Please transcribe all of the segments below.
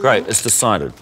Great, it's decided.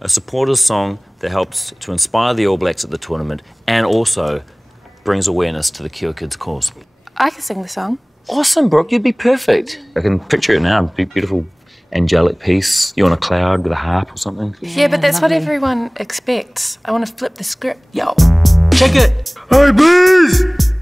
A supporters song that helps to inspire the All Blacks at the tournament and also brings awareness to the Cure Kids cause. I can sing the song. Awesome, Brooke, you'd be perfect. I can picture it now, be beautiful angelic piece. You on a cloud with a harp or something? Yeah, but that's what everyone expects. I want to flip the script. Yo. Check it! Hey, please!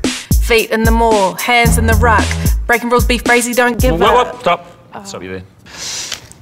Feet in the mall, hands in the ruck. Breaking rules, be crazy, don't give Whoa, whoa, up. whoa, stop. Oh. Stop you there.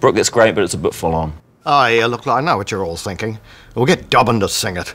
Brooke, that's great, but it's a bit full on. Oh, yeah, look, I know what you're all thinking. We'll get Dobbyn to sing it.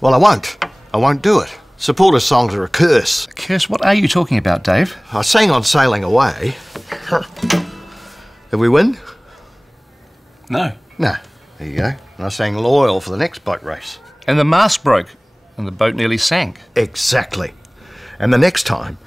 Well, I won't. I won't do it. Supporter songs are a curse. A Curse, what are you talking about, Dave? I sang on Sailing Away. Did we win? No. No. There you go. And I sang Loyal for the next boat race. And the mast broke, and the boat nearly sank. Exactly. And the next time,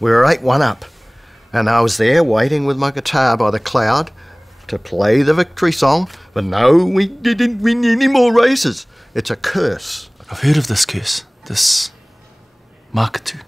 we were 8 1 up. And I was there waiting with my guitar by the cloud to play the victory song. But no, we didn't win any more races. It's a curse. I've heard of this curse, this makutu.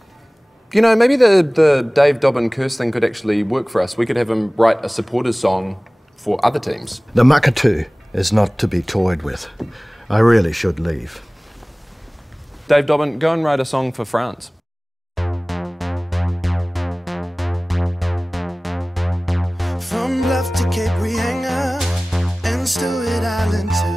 You know, maybe the, the Dave Dobbyn curse thing could actually work for us. We could have him write a supporters song for other teams. The makutu is not to be toyed with. I really should leave. Dave Dobbyn, go and write a song for France.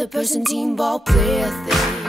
Other person team ball player thing.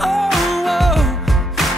Oh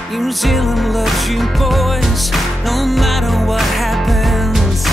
New Zealand loves you boys, no matter what happens.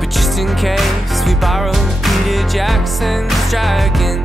But just in case we borrow Peter Jackson's dragon.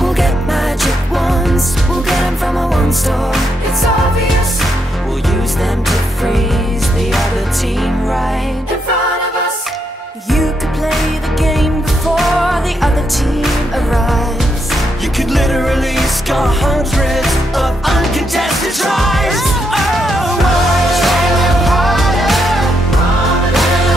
We'll get magic wands, we'll get them from a one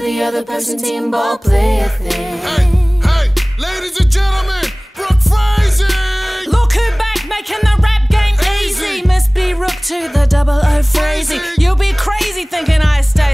kick the other person's team ball player thing. Hey, ladies and gentlemen, Brooke Frazee! Look who back making the rap game easy. Miss B Rook to the double O Frazee. You'll be crazy thinking I stay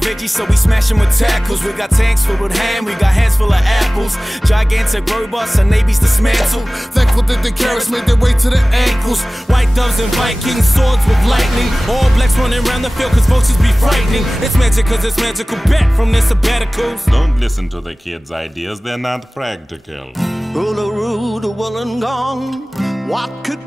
been eating all our veggies, so we smash 'em with tackles. We got tanks filled with ham, we got hands full of apples. Gigantic robots and navies dismantled. Thankful that the carrots made their way to the ankles. White doves and Vikings, swords with lightning. All blacks running around the field cause vultures be frightening. It's magic cause it's magical bet from their sabbaticals. Don't listen to the kids' ideas, they're not practical. Uluru to Wollongong. What could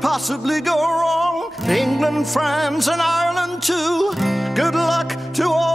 possibly go wrong? England, France, and Ireland too. Good luck to all of you.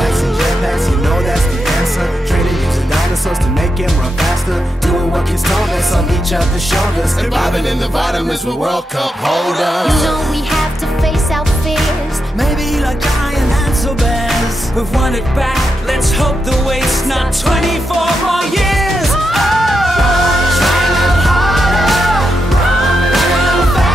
And jetpacks, you know that's the answer. Training using dinosaurs to make him run faster. Doing what kids told us on each other's shoulders. And bobbing in the vitamins with World Cup holders. You know we have to face our fears. Maybe like giant answer bears. We've won it back. Let's hope the wait's not 24 more years.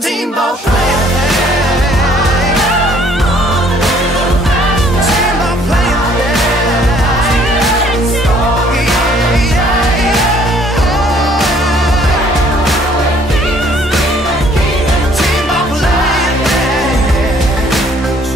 Team ball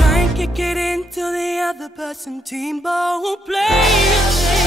and kick it into the other person team ball player.